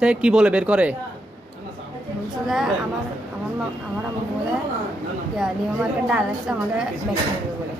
তে কি বলে বের করে? যে আমার আমার আমার আম্মু বলে নিউ মার্কেট ডাইরেক্ট আমাকে ব্যাক দেবে বলে।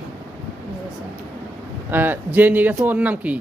নিয়ে গেছে। আহ, যে নিয়ে গেছে ওর নাম কি?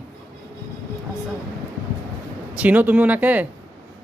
চিনো তুমি ওনাকে?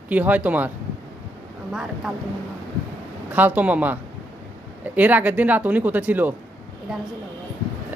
কি হয় তোমার? আমার কালকে মামা। খালতো মামা। এর আগের দিন রাত উনি কোথায় ছিল?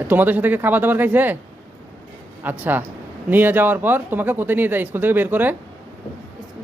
তোমাদের সাথে কি খাবার দাবার খাইছে? আচ্ছা নিয়ে যাওয়ার পর তোমাকে কোথায় নিয়ে যায়? স্কুল থেকে বের করে?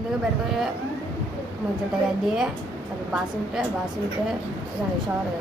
থেকে বের করে মধ্যে টাকা দিয়ে তারপর বাসে উঠে বাসে উঠে শহরে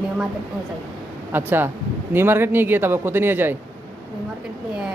নিউ মার্কেট নিয়ে যাই আচ্ছা নিউ মার্কেট নিয়ে গিয়ে তারপর কোথায় নিয়ে যায় নিউ মার্কেট নিয়ে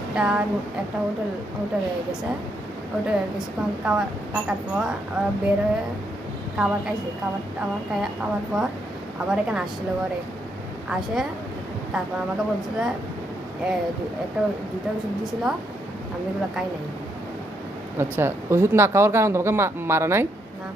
একটা একটা হোটেল হোটেলে গেছে হোটেলে কিছুক্ষণ খাবার টাকার পর আবার বের হয়ে খাবার খাইছে খাবার টাবার খাই- খাওয়ার পর আবার এখানে আসছিল ঘরে আসে তারপর আমাকে বলছে যে একটা দুটো ওষুধ দিছিল আমি এগুলো খাই নাই আচ্ছা ওষুধ না খাওয়ার কারণে তোমাকে মারা নাই? না।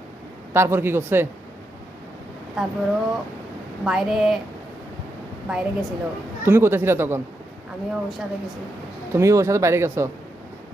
তারপর কি করছে? তারপরও বাইরে বাইরে গেছিল। তুমি কোথায় ছিলে তখন? আমিও ওর সাথে গেছি। তুমি ওর সাথে বাইরে গেছো?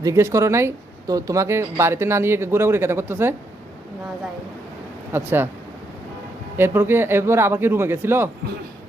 জিজ্ঞেস করো নাই? তো তোমাকে বাড়িতে না নিয়ে ঘোরাঘুরি কেন করতেছে? না যাই আচ্ছা। এরপর কি এরপর আবার কি রুমে গেছিল?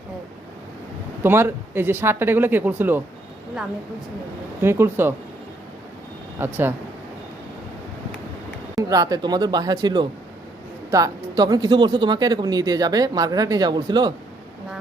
হ্যাঁ। তোমার এই যে শার্টটা এগুলো কে করছিল আমি বলছি তুমি করছ আচ্ছা। রাতে তোমাদের বাসা ছিল তা তখন কিছু বলছো তোমাকে এরকম নিয়ে দিয়ে যাবে? মার্কেটে নিয়ে যাব বলছিল? না।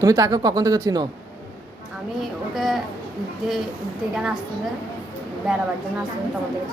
তুমি তাকে কখন থেকে চিনো? আমি ওকে যে যেখানে আসতেছে বেড়াবার জন্য আসতেছে তখন থেকে।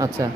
আচ্ছা।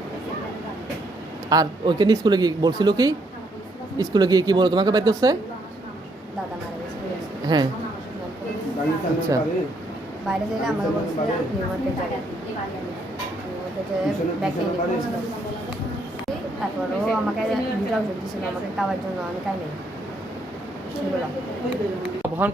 আর ওইখানে স্কুলে গিয়ে বলছিল কি? স্কুলে গিয়ে কি বলো তোমাকে বের করছে দাদা মারা গেছে হ্যাঁ। আচ্ছা। বাইরে গেলে আমাকে বলছিল নিউ মার্কেট তারপর ও আমাকে দুটা ওষুধ দিয়েছিল আমাকে খাওয়ার জন্য আমি খাই নাই।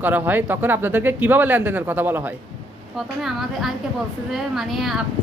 করা হয় তখন আপনাদেরকে কীভাবে লেনদেনের কথা বলা হয়? প্রথমে আমাদের আজকে বলছে যে মানে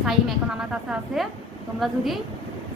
সাইম এখন আমার কাছে আছে তোমরা যদি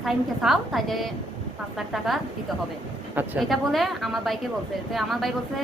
সাইমকে চাও তাহলে পাঁচ লাখ টাকা দিতে হবে। আচ্ছা। এটা বলে আমার বাইকে বলছে তো আমার ভাই বলছে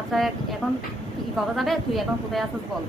আচ্ছা এখন কি করা যাবে? তুই এখন কোথায় আসিস বল।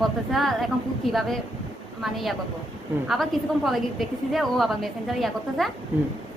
বলতেছে এখন কীভাবে মানে ইয়া করব। আবার কিছুক্ষণ পরে গিয়ে দেখেছি যে ও আবার মেসেঞ্জার ইয়া করতেছে।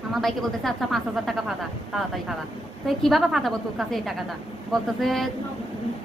আমার বাইকে বলতেছে আচ্ছা পাঁচ হাজার টাকা ফাটা তাড়াতাড়ি ফাটা তো কীভাবে ফাটাবো তোর কাছে এই টাকাটা? বলতেছে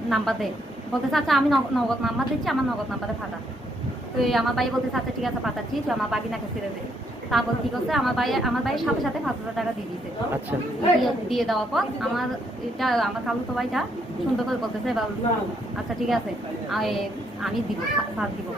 নাম্বার দে। বলতেছে আচ্ছা আমি নগ- নগদ নাম্বার দিচ্ছি আমার নগদ নাম্বারে ফাটা তো আমার ভাই বলতেছে আচ্ছা ঠিক আছে পাঠাচ্ছি তুই আমার বাগিনাকে ছেড়ে দে। তারপর কি করছে? আমার ভাই আমার ভাইয়ের সাথে সাথে পাঁচ হাজার টাকা দিয়ে দিয়েছে। আচ্ছা। দিয়ে- দেওয়ার পর আমার এটা আমার কালু তো ভাইটা সুন্দর করে বলতেছে আচ্ছা ঠিক আছে আমি দিব সার দিব।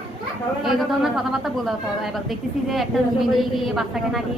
এই ধরনের কথাবার্তা বলার পর এবার দেখতেছি যে একটা রুমে নিয়ে গিয়ে বাচ্চাকে নাকি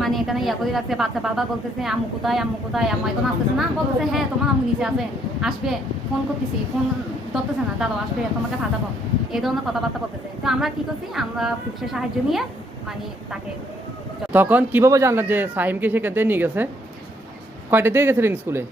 মানে এখানে ইয়া করে রাখছে বাচ্চা বারবার বলতেছে আম্মু কোথায় আম্মু কোথায়? আম্মু এখন আসতেছে না বলতেছে হ্যাঁ তোমার আম্মু নিচে আছে আসবে। ফোন করতেছি ফোন ধরতেছে না দাঁড়াও আসবে তোমাকে পাঠাবো এই ধরনের কথাবার্তা বলতেছে। তো আমরা কি করছি আমরা পুলিশের সাহায্য নিয়ে মানে তাকে তখন কীভাবে জানলেন যে সাহিমকে সেখান থেকে নিয়ে গেছে? কয়টা দিয়ে গেছিলেন স্কুলে?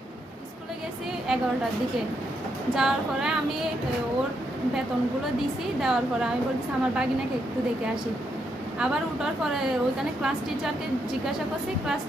স্কুলে গেছি এগারোটার দিকে। যাওয়ার পরে আমি ওর বেতনগুলো দিছি দেওয়ার পরে আমি বলছি আমার বাগিনাকে একটু দেখে আসি। আবার উঠার পরে ওইখানে ক্লাস টিচারকে জিজ্ঞাসা করছি ক্লাস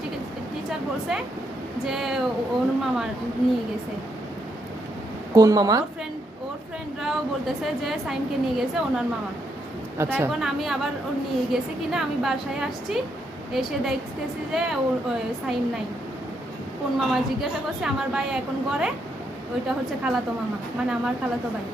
টিচার বলছে যে ওর মামা নিয়ে গেছে। কোন মামা? ফ্রেন্ড ফ্রেন্ডরাও বলতেছে যে সাইমকে নিয়ে গেছে ওনার মামা। আচ্ছা। এখন আমি আবার ওর নিয়ে গেছে কিনা আমি বাসায় আসছি এসে দেখতেছি যে ওর সাইম নাই। কোন মামা জিজ্ঞাসা করছে আমার ভাই এখন ঘরে ওইটা হচ্ছে খালাতো মামা। মানে আমার খালাতো ভাই।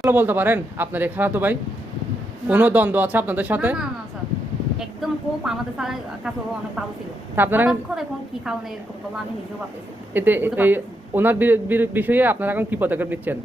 ভালো বলতে পারেন আপনার এই খালাতো ভাই? কোনো দ্বন্দ্ব আছে আপনাদের সাথে? না না স্যার। একদম খুব আমাদের কাছে অনেক ভালো ছিল। আপনারা এখন কি কারণে এরকম আমি নিজেও ভাবতেছি। এতে এই ওনার বিষয়ে আপনারা এখন কি পদক্ষেপ নিচ্ছেন?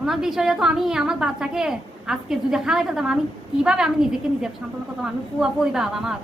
ওনার বিষয়ে তো আমি আমার বাচ্চাকে আজকে যদি হারাই ফেলতাম আমি কীভাবে আমি নিজেকে নিজে সান্ত্বনা করতাম? আমি পুরো পরিবার আমার।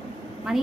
মানে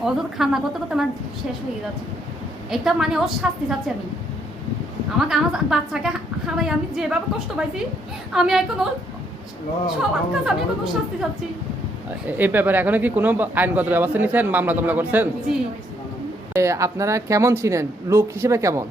অযথ খান্না করতে করতে আমার শেষ হয়ে যাচ্ছে। এটা মানে ওর শাস্তি চাচ্ছি আমি। আমাকে আমার বাচ্চাকে হারাই আমি যেভাবে কষ্ট পাইছি আমি এখন ওর সবার কাছে আমি এখন শাস্তি চাচ্ছি। এ- এই ব্যাপারে এখনও কি কোনো আইনগত ব্যবস্থা নিচ্ছেন মামলা টামলা করছেন আপনারা কেমন ছিলেন? লোক হিসেবে কেমন?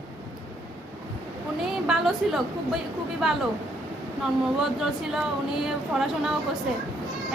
ভালো ছিল খুবই খুবই ভালো। নম্রভদ্র ছিল উনি পড়াশোনাও করছে।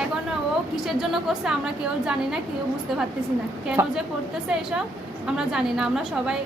এখন ও কিসের জন্য করছে আমরা কেউ জানি না কেউ বুঝতে পারতেছি না। কেন যে করতেছে এসব আমরা জানি না আমরা সবাই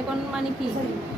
এখন মানে কি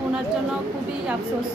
ওনার জন্য খুবই আফসোস।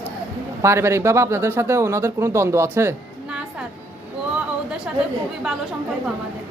পারিবারিকভাবে আপনাদের সাথে ওনাদের কোনো দ্বন্দ্ব আছে? না স্যার ও ওদের সাথে খুবই ভালো সম্পর্ক আমাদের।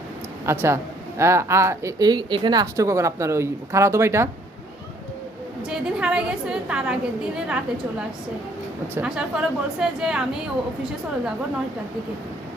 আচ্ছা এই এখানে আসছে কখন আপনার ওই খালাতো ভাইটা? যেদিন হারাই গেছে তার আগের দিনে রাতে চলে আসছে। আচ্ছা। আসার পরে বলছে যে আমি অফিসে চলে যাব নয়টার দিকে।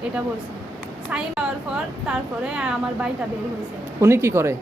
এটা বলছে। সাইন দেওয়ার পর তারপরে আমার বাড়িটা বের হয়েছে। উনি কি করে?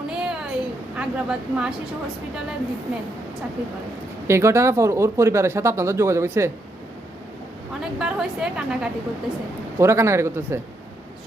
উনি ওই আগ্রাবাদ মা শিশু হসপিটালে বিটম্যান চাকরি করে। এই ঘটনার পর ওর পরিবারের সাথে আপনাদের যোগাযোগ হয়েছে? অনেকবার হয়েছে কান্নাকাটি করতেছে। ওরা কানাকাটি করতেছে?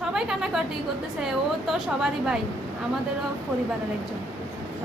সবাই কান্নাকাটি করতেছে ও তো সবারই ভাই আমাদেরও পরিবারের একজন।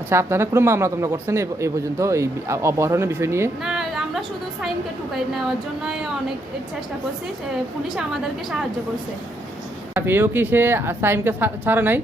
আচ্ছা আপনারা কোনো মামলা তোমরা করছেন এই- পর্যন্ত এই অপহরণের বিষয় নিয়ে? না আমরা শুধু সাইমকে ঠুকাই নেওয়ার জন্যই অনেক চেষ্টা করছি পুলিশ আমাদেরকে সাহায্য করছে। পেয়েও কি সে সাইমকে ছাড়ে নাই?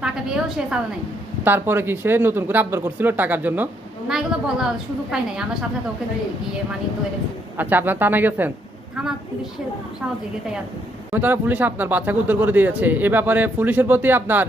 টাকা পেয়েও সে চালে নাই। তারপরে কি সে নতুন করে আবদার করছিল টাকার জন্য? না এগুলো বলা সুযোগ পাই নাই। আমরা সাথে সাথে ওকে গিয়ে মানে ধরে আচ্ছা আপনার থানা গেছেন? থানা পুলিশের সাহায্যে গেতে আছে তারা পুলিশ আপনার বাচ্চাকে উদ্ধার করে দিয়েছে। এ ব্যাপারে পুলিশের প্রতি আপনার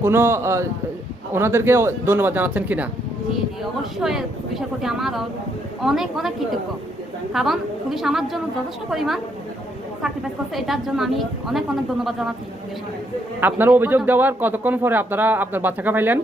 কোনো আহ, ওনাদেরকে ধন্যবাদ জানাচ্ছেন কিনা? জি জি অবশ্যই পুলিশের প্রতি আমার অনেক অনেক কৃতজ্ঞ। কারণ পুলিশ আমার জন্য যথেষ্ট পরিমাণ স্যাক্রিফাইস করছে এটার জন্য আমি অনেক অনেক ধন্যবাদ জানাচ্ছি আপনারা অভিযোগ দেওয়ার কতক্ষণ পরে আপনারা আপনার বাচ্চাকে পাইলেন?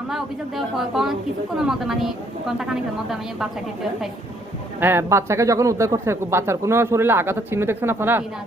আমরা অভিযোগ দেওয়ার পর কিছুক্ষণের মধ্যে মানে ঘণ্টা খানিকের মধ্যে আমি বাচ্চাকে ফেরত পাইছি। হ্যাঁ বাচ্চাকে যখন উদ্ধার করছে বাচ্চার কোনো শরীরে আঘাতের চিহ্ন দেখছেন আপনারা? না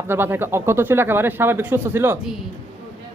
আপনার বাচ্চাকে অক্ষত ছিল একেবারে স্বাভাবিক সুস্থ ছিল?